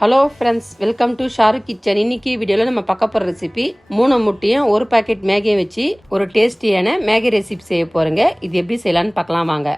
Hello friends welcome to Shahrukh kitchen இன்னைக்கு வீடியோவில் நம்ம பார்க்க போகிற ரெசிபி மூணு முட்டையும் ஒரு பாக்கெட் மேகியும் வச்சு ஒரு டேஸ்டியான மேகி ரெசிபி செய்ய போகிறேங்க இது எப்படி செய்யலான்னு பார்க்கலாம் வாங்க.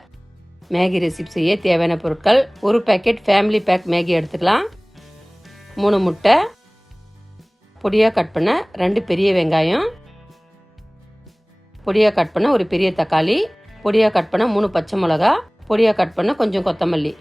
மேகி ரெசிபி செய்ய தேவையான பொருட்கள் ஒரு பேக்கெட் ஃபேமிலி பேக் மேகி எடுத்துக்கலாம். மூணு முட்டை பொடியாக கட் பண்ண ரெண்டு பெரிய வெங்காயம் பொடியாக கட் பண்ண ஒரு பெரிய தக்காளி பொடியாக கட் பண்ண மூணு பச்சை மிளகா பொடியாக கட் பண்ண கொஞ்சம் கொத்தமல்லி.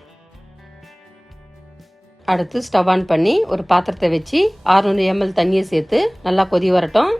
அடுத்து ஸ்டவ் ஆன் பண்ணி ஒரு பாத்திரத்தை வச்சு 600 எம்எல் தண்ணியை சேர்த்து நல்லா கொதி வரட்டும்.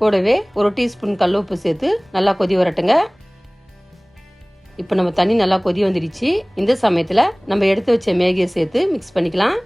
கூடவே ஒரு டீஸ்பூன் கல் உப்பு சேர்த்து நல்லா கொதி வரட்டுங்க. இப்போ நம்ம தண்ணி நல்லா கொதி வந்துடுச்சு இந்த சமயத்தில் நம்ம எடுத்து வச்ச மேகியை சேர்த்து மிக்ஸ் பண்ணிக்கலாம்.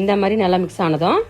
இந்த மாதிரி நல்லா மிக்ஸ் ஆனதும்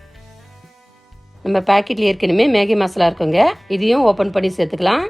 நம்ம பேக்கெட்டில் ஏற்கனவே மேகி மசாலா இருக்குங்க. இதையும் ஓப்பன் பண்ணி சேர்த்துக்கலாம்.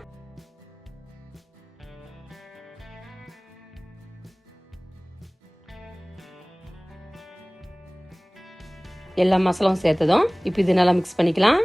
எல்லா மசாலாவும் சேர்த்ததும் இப்போ இது நல்லா மிக்ஸ் பண்ணிக்கலாம்.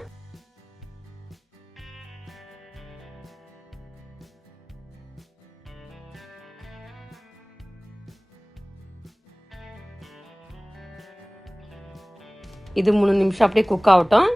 இது மூணு நிமிஷம் அப்படியே குக் ஆகட்டும்.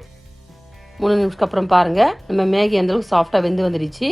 மூணு நிமிஷத்துக்கு அப்புறம் பாருங்கள் நம்ம மேகி அந்தளவுக்கு சாஃப்டாக வெந்து வந்துடுச்சு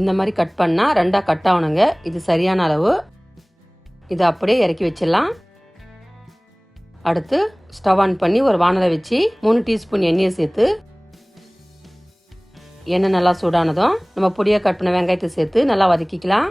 இந்த மாதிரி கட் பண்ணால் ரெண்டாக கட் ஆகணுங்க. இது சரியான அளவு. இதை அப்படியே இறக்கி வச்சிடலாம். அடுத்து ஸ்டவ் ஆன் பண்ணி ஒரு வானலை வச்சு மூணு டீஸ்பூன் எண்ணெயை சேர்த்து எண்ணெய் நல்லா சூடானதும் நம்ம பொடியாக கட் பண்ண வெங்காயத்தை சேர்த்து நல்லா வதக்கிக்கலாம்.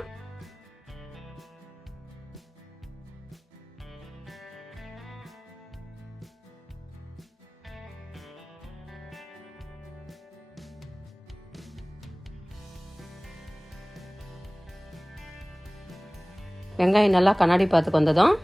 வெங்காயம் நல்லா கண்ணாடி பார்த்துக்கு வந்ததும்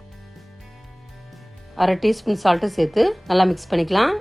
அரை டீஸ்பூன் சால்ட்டு சேர்த்து நல்லா மிக்ஸ் பண்ணிக்கலாம்.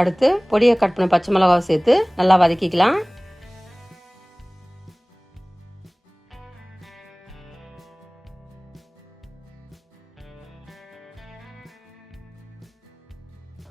அடுத்து பொடியை கட் பண்ண பச்சை மிளகாவை சேர்த்து நல்லா வதக்கிக்கலாம்.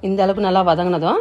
இந்த அளவுக்கு நல்லா வதங்கினதும்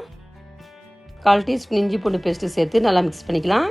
கால் டீஸ்பூன் இஞ்சி பூண்டு பேஸ்ட்டு சேர்த்து நல்லா மிக்ஸ் பண்ணிக்கலாம்.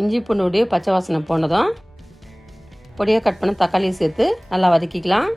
இஞ்சி பூண்டுடைய பச்சை வாசனை போனதும் பொடியாக கட் பண்ண தக்காளியை சேர்த்து நல்லா வதக்கிக்கலாம்.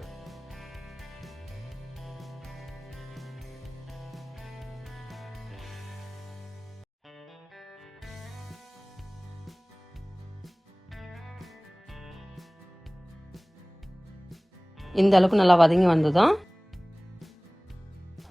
இந்த அளவுக்கு நல்லா வதங்கி வந்ததும்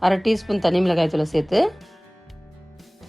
அரை டீஸ்பூன் தனி மிளகாய் தூளை சேர்த்து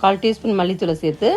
கால் டீஸ்பூன் மல்லித்தூளை சேர்த்து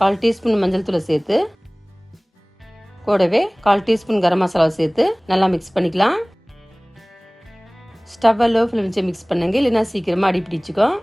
கால் டீஸ்பூன் மஞ்சள் தூளை சேர்த்து கூடவே கால் டீஸ்பூன் கரம் மசாலாவை சேர்த்து நல்லா மிக்ஸ் பண்ணிக்கலாம். ஸ்டவ்வை லோ ஃப்ளேம் வச்சு மிக்ஸ் பண்ணுங்க இல்லைன்னா சீக்கிரமாக அடி பிடிச்சிக்கும்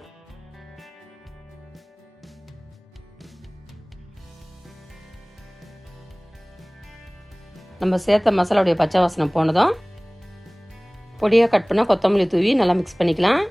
நம்ம சேர்த்த மசாலாவுடைய பச்சை வாசனை போனதும் பொடியாக கட் பண்ணால் கொத்தமல்லி தூவி நல்லா மிக்ஸ் பண்ணிக்கலாம்.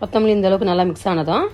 கொத்தமல்லி இந்த அளவுக்கு நல்லா மிக்ஸ் ஆனதும்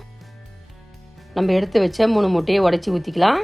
நம்ம எடுத்து வச்ச மூணு முட்டையை உடச்சி ஊற்றிக்கலாம்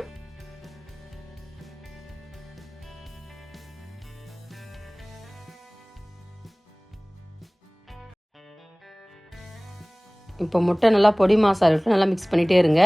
இப்போ முட்டை நல்லா பொடி மாசா இருக்கு நல்லா மிக்ஸ் பண்ணிகிட்டே இருங்க.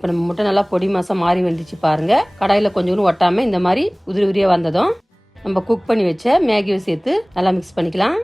இப்போ நம்ம முட்டை நல்லா பொடி மாதம் மாறி வந்துச்சு பாருங்கள் கடாயில் கொஞ்சம் ஒட்டாமல் இந்த மாதிரி உதிரி உதிரியாக வந்ததும் நம்ம குக் பண்ணி வச்ச மேகியை சேர்த்து நல்லா மிக்ஸ் பண்ணிக்கலாம்.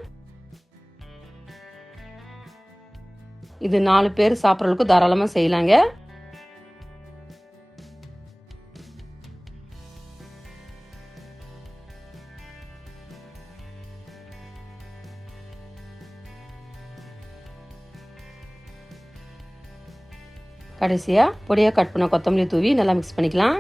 இது நாலு பேர் சாப்பிட்ற அளவுக்கு தாராளமாக செய்யலாங்க. கடைசியாக பொடியாக கட் பண்ண கொத்தமல்லி தூவி நல்லா மிக்ஸ் பண்ணிக்கலாம்.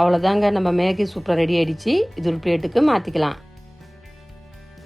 அவ்வளோதாங்க நம்ம மேகி சூப்பராக ரெடி ஆகிடுச்சி இது ஒரு பிளேட்டுக்கு மாற்றிக்கலாம்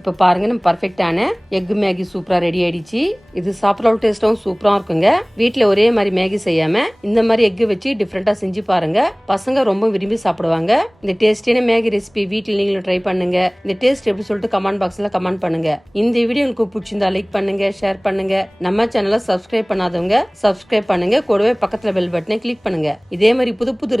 இப்போ பாருங்க நம்ம பர்ஃபெக்டான எக் மேகி சூப்பராக ரெடி ஆயிடுச்சு. இது சாப்பிட்ற டேஸ்ட்டும் சூப்பராக இருக்குங்க. வீட்டில் ஒரே மாதிரி மேகி செய்யாம இந்த மாதிரி எக் வச்சு டிஃப்ரெண்ட்டாக செஞ்சு பாருங்க. பசங்க ரொம்ப விரும்பி சாப்பிடுவாங்க. இந்த டேஸ்டியான மேகி ரெசிபி வீட்டில் நீங்களும் ட்ரை பண்ணுங்க. இந்த டேஸ்ட் எப்படி சொல்லிட்டு கமெண்ட் பாக்ஸில் கமெண்ட் பண்ணுங்க. இந்த வீடியோ உங்களுக்கு பிடிச்சிருந்தா லைக் பண்ணுங்க ஷேர் பண்ணுங்க. நம்ம சேனலை சப்ஸ்கிரைப் பண்ணாதவங்க சப்ஸ்கிரைப் பண்ணுங்க. கூடவே பக்கத்தில் பெல் பட்டனை கிளிக் பண்ணுங்க. இதே மாதிரி புது புது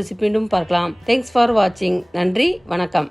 ரெசிபி பார்க்கலாம். தேங்க்ஸ் ஃபார் வாட்சிங் நன்றி வணக்கம்.